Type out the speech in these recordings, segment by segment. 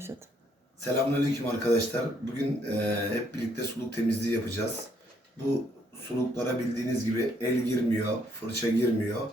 Başladı. Selamünaleyküm arkadaşlar. Bugün e, hep birlikte suluk temizliği yapacağız. Bu suluklara bildiğiniz gibi el girmiyor, fırça girmiyor.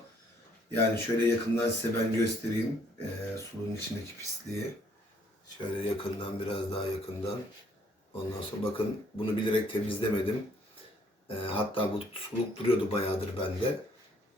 Yani şöyle yakından size ben göstereyim e, suluğun içindeki pisliği. Şöyle yakından biraz daha yakından. Ondan sonra bakın bunu bilerek temizlemedim. E, hatta bu suluk duruyordu bayağıdır bende.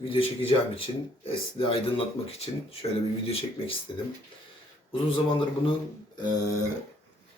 Video çekeceğim için, e, sizi aydınlatmak için şöyle bir video çekmek istedim. Uzun zamandır bunun e,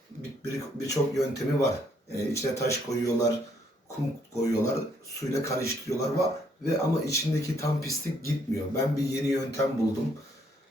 bir- bir- birçok yöntemi var. E, içine taş koyuyorlar, kum koyuyorlar, suyla karıştırıyorlar var ve ama içindeki tam pislik gitmiyor. Ben bir yeni yöntem buldum.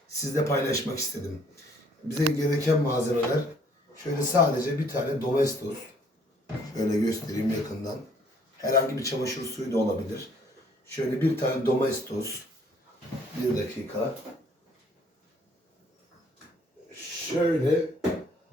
Sizle paylaşmak istedim. Bize gereken malzemeler şöyle sadece bir tane domestos. Şöyle göstereyim yakından. Herhangi bir çamaşır suyu da olabilir. Şöyle bir tane domestos. Bir dakika. Şöyle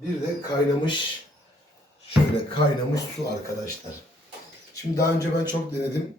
bir de kaynamış şöyle kaynamış su arkadaşlar. Şimdi daha önce ben çok denedim.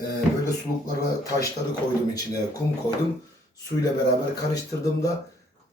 Ee, böyle suluklara taşları koydum içine, kum koydum. Suyla beraber karıştırdığımda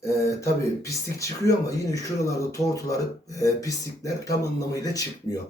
e, tabii pislik çıkıyor ama yine şuralarda tortuları, e, pislikler tam anlamıyla çıkmıyor.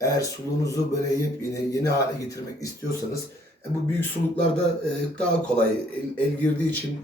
Eğer suluğunuzu böyle yepyeni, yeni hale getirmek istiyorsanız e, bu büyük suluklarda e, daha kolay. El, el girdiği için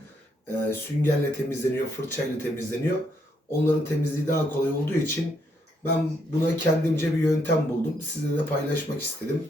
e, süngerle temizleniyor, fırçayla temizleniyor. Onların temizliği daha kolay olduğu için ben buna kendimce bir yöntem buldum. Size de paylaşmak istedim.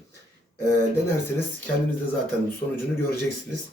E, denerseniz kendiniz de zaten sonucunu göreceksiniz.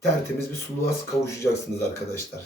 Tertemiz bir suluğa kavuşacaksınız arkadaşlar.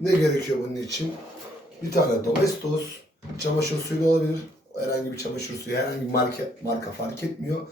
Ne gerekiyor bunun için? Bir tane domestos, çamaşır suyu da olabilir. Herhangi bir çamaşır suyu, herhangi bir marka, marka fark etmiyor.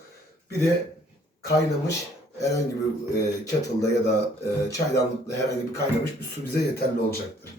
Bir de kaynamış herhangi bir e, kettle'da ya da e, çaydanlıkta herhangi bir kaynamış bir su bize yeterli olacaktır.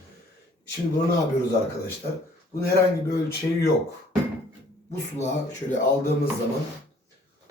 Şimdi bunu ne yapıyoruz arkadaşlar? Bunun herhangi bir ölçeği yok. Bu suluğa şöyle aldığımız zaman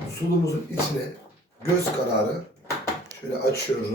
sulumuzun içine göz kararı şöyle açıyorum.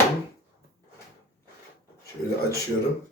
Şöyle açıyorum.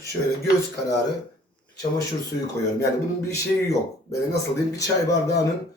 Şöyle göz kararı çamaşır suyu koyuyorum. Yani bunun bir şeyi yok. Böyle nasıl diyeyim bir çay bardağının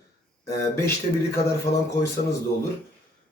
e, beşte biri kadar falan koysanız da olur.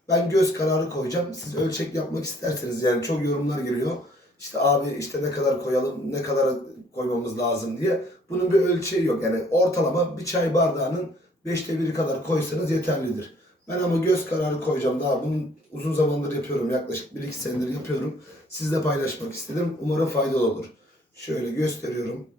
Ben göz kararı koyacağım. Siz ölçek yapmak isterseniz yani çok yorumlar geliyor. İşte abi işte ne kadar koyalım, ne kadar koymamız lazım diye. Bunun bir ölçeği yok. Yani ortalama bir çay bardağının beşte biri kadar koysanız yeterlidir. Ben ama göz kararı koyacağım. Daha bunun uzun zamandır yapıyorum. Yaklaşık 1-2 senedir yapıyorum. Sizle paylaşmak istedim. Umarım faydalı olur. Şöyle gösteriyorum.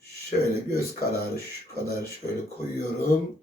Şöyle göz kararı şu kadar şöyle koyuyorum.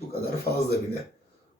Bu kadar fazla bile.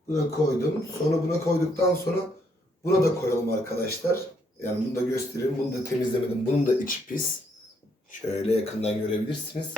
Buna koydum. Sonra buna koyduktan sonra buna da koyalım arkadaşlar. Yani bunu da göstereyim. Bunu da temizlemedim. Bunun da içi pis. Şöyle yakından görebilirsiniz.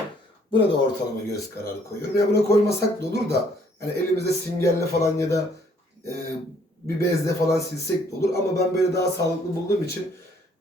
Buna da ortalama göz kararı koyuyorum. Ya buna koymasak da olur da yani elimizde singerle falan ya da e, bir bezle falan silsek de olur. Ama ben böyle daha sağlıklı bulduğum için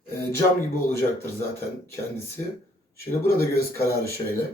e, cam gibi olacaktır zaten kendisi. Şöyle buna da göz kararı şöyle.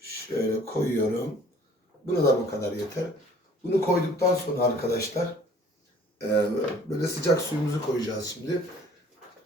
Şöyle koyuyorum. Buna da bu kadar yeter. Bunu koyduktan sonra arkadaşlar e, böyle sıcak suyumuzu koyacağız şimdi.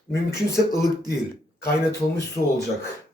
Mümkünse ılık değil. Kaynatılmış su olacak.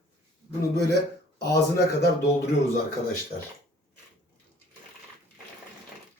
Bunu böyle ağzına kadar dolduruyoruz arkadaşlar.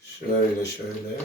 Şöyle şöyle.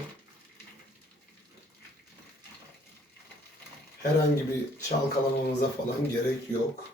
Herhangi bir çalkalamamıza falan gerek yok.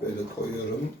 Böyle koyuyorum.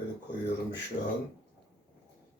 Böyle koyuyorum şu an.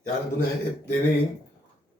Yani bunu hep deneyin.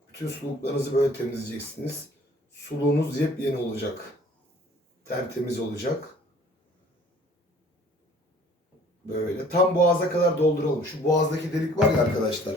Bütün suluklarınızı böyle temizleyeceksiniz. Suluğunuz yepyeni olacak. Tertemiz olacak. Böyle. Tam boğaza kadar dolduralım. Şu boğazdaki delik var ya arkadaşlar.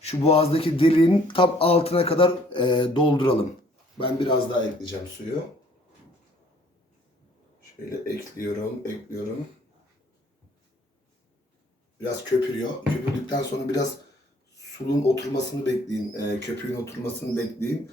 Şu boğazdaki deliğin tam altına kadar e, dolduralım. Ben biraz daha ekleyeceğim suyu. Şöyle ekliyorum, ekliyorum. Biraz köpürüyor. Köpürdükten sonra biraz sulun oturmasını bekleyin. E, köpüğün oturmasını bekleyin.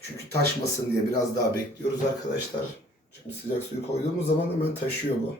Çünkü taşmasın diye biraz daha bekliyoruz arkadaşlar. Şimdi sıcak suyu koyduğumuz zaman hemen taşıyor bu.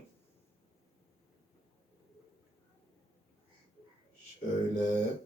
Şöyle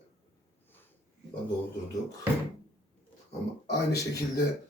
doldurduk. Ama aynı şekilde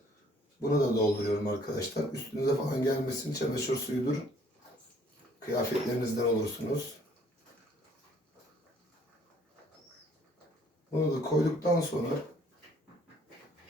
bunu da dolduruyorum arkadaşlar. Üstünüze falan gelmesin. Çamaşır suyudur. Kıyafetlerinizden olursunuz. Bunu da koyduktan sonra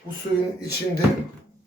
bu suyun içinde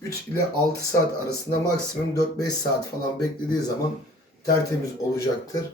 3 ile 6 saat arasında maksimum 4-5 saat falan beklediği zaman tertemiz olacaktır.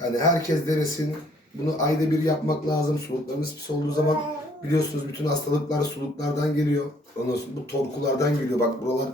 Yani herkes denesin. Bunu ayda bir yapmak lazım. Suluklarınız pis olduğu zaman biliyorsunuz bütün hastalıklar suluklardan geliyor. Ondan sonra bu torkulardan geliyor. Bak buralar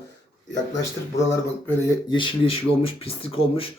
yaklaştır. Buralar bak böyle ye- yeşil yeşil olmuş, pislik olmuş.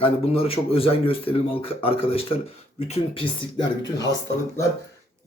Yani bunlara çok özen gösterelim arkadaşlar. Bütün pislikler, bütün hastalıklar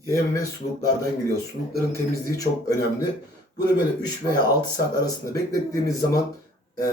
yem ve suluklardan geliyor. Sulukların temizliği çok önemli. Bunu böyle 3 veya 6 saat arasında beklettiğimiz zaman eee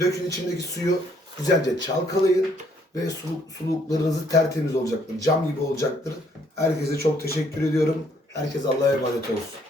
dökün içindeki suyu güzelce çalkalayın ve suluk, suluklarınızı tertemiz olacaktır. Cam gibi olacaktır. Herkese çok teşekkür ediyorum. Herkes Allah'a emanet olsun.